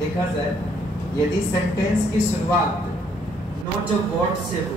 देखा जाए यदि सेंटेंस की शुरुआत नॉट अ वर्ड से हो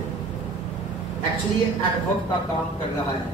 एक्चुअली ये एडवर्ब का काम कर रहा है।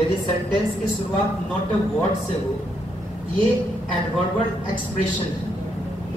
यदि सेंटेंस की शुरुआत नॉट अ वर्ड से हो, ये एडवर्बल एक्सप्रेशन है।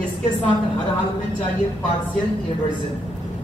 इसके साथ हर हाल में चाहिए पार्शियल इन्वर्जन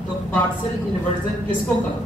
तो पार्शियल इन्वर्जन किसको कहते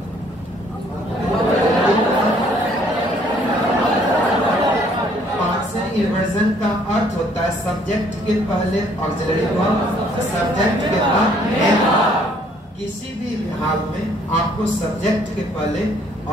पार्शियल इन्वर्जन का अर्थ होता है सब्जेक्ट के पहले ऑक्सिलरी वर्ब सब्जेक्ट के बाद किसी भी विभाग में आपको सब्जेक्ट के पहले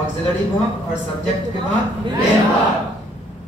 ऑक्सिलरी वर्ब और सब्जेक्ट के बाद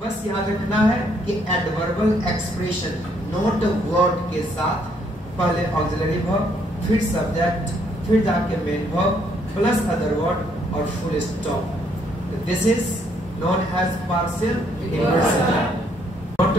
बस याद रखना है कि एडवर्बल एक्सप्रेशन नोट वर्ड के साथ पहले ऑक्सिलरी वर्ब फिर सब्जेक्ट फिर जाके main verb plus other word और full stop this is known as partial inversion.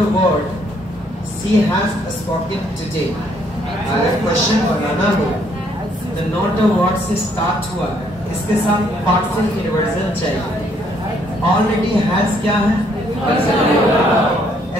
Not a word she has spoken today. अगर क्वेश्चन बनाना हो तो नॉट अ वर्ड से स्टार्ट हुआ इसके साथ पार्शियल इन्वर्जन चाहिए। ऑलरेडी हैज़ क्या है?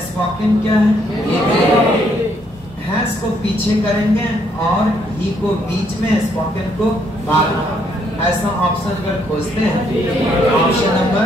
स्पोकन क्या है? हैज़ को पीछे करेंगे और ही को बीच में स्पोकन को बाद ऐसा ऑप्शन अगर खोजते हैं ऑप्शन नंबर